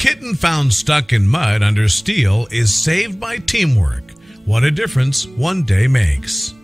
kitten found stuck in mud under steel is saved by teamwork. What a difference one day makes.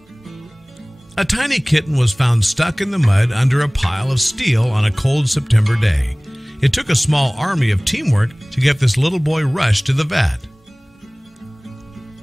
A tiny kitten was found stuck in the mud under a pile of steel on a cold September day. It took a small army of teamwork to get this little boy rushed to the vet.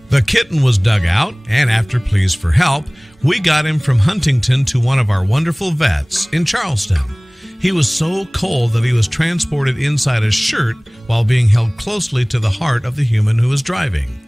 The kitten was dug out, and after pleas for help, we got him from Huntington to one of our wonderful vets in Charleston. He was so cold that he was transported inside a shirt while being held closely to the heart of the human who was driving.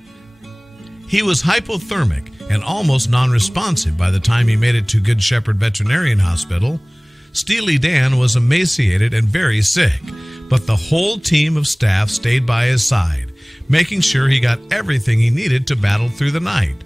He was hypothermic and almost non responsive by the time he made it to Good Shepherd Veterinarian Hospital. Steely Dan was emaciated and very sick, but the whole team of staff stayed by his side making sure he got everything he needed to battle through the night.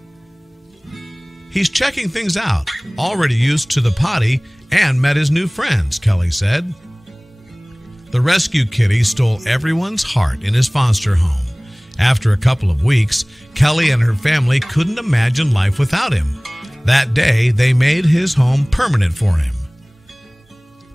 He's checking things out, already used to the potty, and met his new friends, Kelly said. The rescue kitty stole everyone's heart in his foster home. After a couple of weeks, Kelly and her family couldn't imagine life without him. That day, they made his home permanent for him.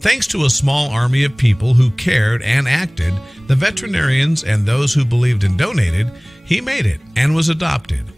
Thanks to a small army of people who cared and acted, the veterinarians and those who believed and donated, he made it and was adopted.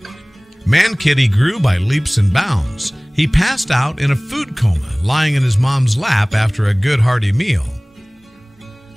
Man Kitty grew by leaps and bounds. He passed out in a food coma, lying in his mom's lap after a good hearty meal.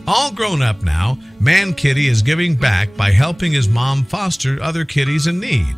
All grown up now, Man Kitty is giving back by helping his mom foster other kitties in need.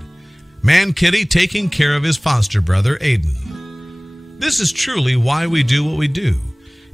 Man Kitty taking care of his foster brother, Aiden. This is truly why we do what we do.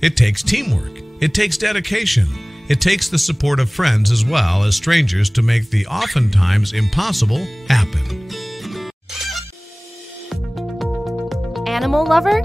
It takes teamwork, it takes dedication, it takes the support of friends as well as strangers to make the oftentimes impossible happen. Animal lover?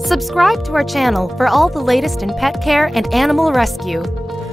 Subscribe to our channel for all the latest in pet care and animal rescue.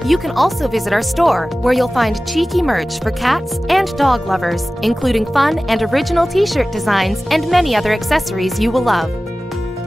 You can also visit our store where you'll find cheeky merch for cats and dog lovers, including fun and original t shirt designs and many other accessories you will love.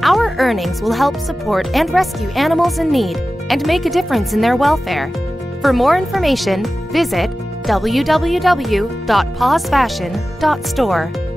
Our earnings will help support and rescue animals in need and make a difference in their welfare. For more information, visit www.pawsfashion.store.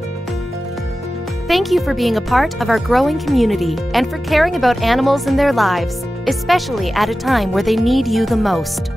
Thank you for being a part of our growing community and for caring about animals and their lives, especially at a time where they need you the most.